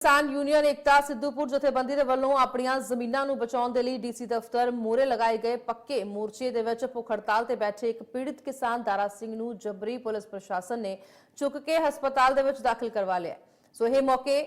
ਕਿਸਾਨ ਯੂਨੀਅਨ ਏਕਤਾ ਸਿੱਧੂਪੁਰ ਜਥੇਬੰਦੀ ਦੇ ਵੱਲੋਂ ਆਪਣੀਆਂ ਜ਼ਮੀਨਾਂ ਨੂੰ ਬਚਾਉਣ ਦੇ ਲਈ ਡੀਸੀ ਦਫ਼ਤਰ ਮੂਹਰੇ ਲਗਾਏ ਗਏ ਪੱਕੇ ਮੋਰਚੇ ਦੇ ਵਿੱਚ ਭੁੱਖ ਹੜਤਾਲ ਤੇ ਬੈਠੇ ਇੱਕ ਪੀੜਿਤ ਕਿਸਾਨ ਦਾਰਾ ਸਿੰਘ ਨੂੰ ਜਬਰੀ ਪੁਲਿਸ ਪ੍ਰਸ਼ਾਸਨ ਨੇ ਚੁੱਕ ਕੇ ਹਸਪਤਾਲ ਦੇ ਵਿੱਚ ਦਾਖਲ ਕਰਵਾ ਲਿਆ। ਸੋ ਇਹ ਮੌਕੇ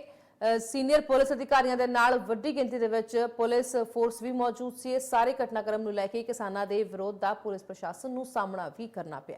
ਸੀਨੀਅਰ ਪੁਲਿਸ ਅਧਿਕਾਰੀਆਂ ਦੇ ਨਾਲ ਵੱਡੀ ਗਿਣਤੀ ਦੇ ਵਿੱਚ ਪੁਲਿਸ ਫੋਰਸ ਵੀ ਮੌਜੂਦ ਸੀ। ਇਹ ਸਾਰੇ ਘਟਨਾਕ੍ਰਮ ਨੂੰ ਲੈ ਕੇ ਕਿਸਾਨਾਂ ਦੇ ਵਿਰੋਧ ਦਾ ਪੁਲਿਸ ਪ੍ਰਸ਼ਾਸਨ ਨੂੰ ਸਾਹਮਣਾ ਵੀ ਕਰਨਾ ਪਿਆ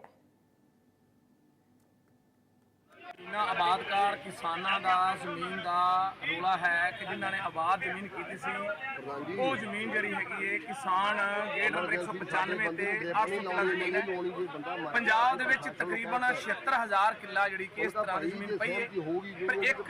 ਇਹਨਾਂ ਆਬਾਦਕਾਰ ਕਿਸਾਨਾਂ ਦਾ ਜ਼ਮੀਨ ਦਾ ਰੋਲਾ ਹੈ ਕਿ ਜਿਨ੍ਹਾਂ ਨੇ ਆਬਾਦ ਜ਼ਮੀਨ ਕੀਤੀ ਸੀ ਉਹ ਜ਼ਮੀਨ ਜਿਹੜੀ ਹੈਗੀ ਹੈ ਕਿਸਾਨ ਗੇਟ ਨੰਬਰ 195 ਤੇ 800 ਕਿੱਲਾ ਜ਼ਮੀਨ ਹੈ। ਪੰਜਾਬ ਦੇ ਵਿੱਚ ਤਕਰੀਬਨ 76000 ਕਿੱਲਾ ਜਿਹੜੀ ਕਿ ਇਸ ਤਰ੍ਹਾਂ ਦੀ ਜ਼ਮੀਨ ਪਈ ਹੈ। ਪਰ ਇੱਕ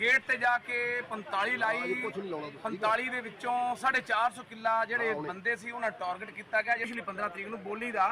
ਗੇਟ ਤੇ ਜਾ ਕੇ 45 ਲਾਈ 45 ਦੇ ਵਿੱਚੋਂ 450 ਕਿੱਲਾ ਜਿਹੜੇ ਬੰਦੇ ਸੀ ਉਹਨਾਂ ਟਾਰਗੇਟ ਕੀਤਾ ਗਿਆ। ਪਿਛਲੀ 15 ਤਰੀਕ ਨੂੰ ਬੋਲੀ ਦਾ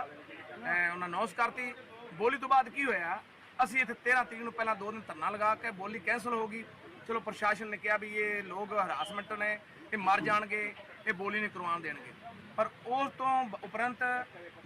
ਉਹਨਾਂ ਅਨਾਉਂਸ ਕਰਤੀ। ਬੋਲੀ ਤੋਂ ਬਾਅਦ ਕੀ ਹੋਇਆ? ਅਸੀਂ ਇੱਥੇ 13 ਤਰੀਕ ਨੂੰ ਪਹਿਲਾਂ ਦੋ ਦਿਨ ਧਰਨਾ ਲਗਾ ਕੇ ਬੋਲੀ ਕੈਂਸਲ ਹੋ ਗਈ। ਚਲੋ, ਪ੍ਰਸ਼ਾਸਨ ਨੇ ਕਿਹਾ ਵੀ ਇਹ ਲੋਕ ਹਰਾਸਮੈਂਟ ਨੇ, ਇਹ ਮਰ ਜਾਣਗੇ, ਇਹ ਬੋਲੀ ਨਹੀਂ ਕਰਵਾਉਣ ਦੇਣਗੇ। ਪਰ ਉਸ ਤੋਂ ਬ- ਉਪਰੰਤ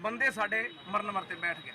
ਬੰਦੇ ਸਾਡੇ ਮਰਨ ਮਰਤੇ ਬੈਠ ਗਏ।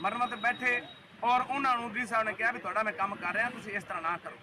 ਮਰਨ ਮਰਤੇ ਬੈਠੇ ਔਰ ਉਹਨਾਂ ਨੂੰ ਡੀ ਸਾਹਿਬ ਨੇ ਕਿਹਾ ਵੀ ਤੁਹਾਡਾ ਮੈਂ ਕੰਮ ਕਰ ਰਿਹਾ, ਤੁਸੀਂ ਇਸ ਤਰ੍ਹਾਂ ਨਾ ਕਰੋ।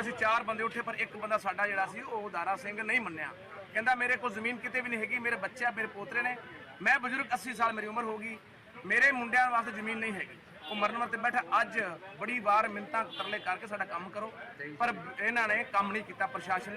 ਅਸੀਂ ਚਾਰ ਬੰਦੇ ਉੱਠੇ, ਪਰ ਇੱਕ ਬੰਦਾ ਸਾਡਾ ਜਿਹੜਾ ਸੀ, ਉਹ ਦਾਰਾ ਸਿੰਘ ਨਹੀਂ ਮੰਨਿਆ। ਕਹਿੰਦਾ, ਮੇਰੇ ਕੋਲ ਜ਼ਮੀਨ ਕਿਤੇ ਵੀ ਨਹੀਂ ਹੈਗੀ, ਮੇਰੇ ਬੱਚੇ, ਮੇਰੇ ਪੋਤਰੇ ਨੇ। ਮੈਂ ਬਜ਼ੁਰਗ 80 ਸਾਲ ਮੇਰੀ ਉਮਰ ਹੋ ਗਈ। ਮੇਰੇ ਮੁੰਡਿਆਂ ਵਾਸਤੇ ਜ਼ਮੀਨ ਨਹੀਂ ਹੈਗੀ। ਉਹ ਮਰਨ ਵਾਸਤੇ ਬੈਠਾ। ਅੱਜ ਬੜੀ ਵਾਰ ਮਿੰਤਾਂ ਤਰਲੇ ਕਰਕੇ ਸਾਡਾ ਕੰਮ ਕਰੋ। ਪਰ ਇਹਨਾਂ ਨੇ ਕੰਮ ਨਹੀਂ ਕੀਤਾ, ਪ੍ਰਸ਼ਾਸਨ ਨੇ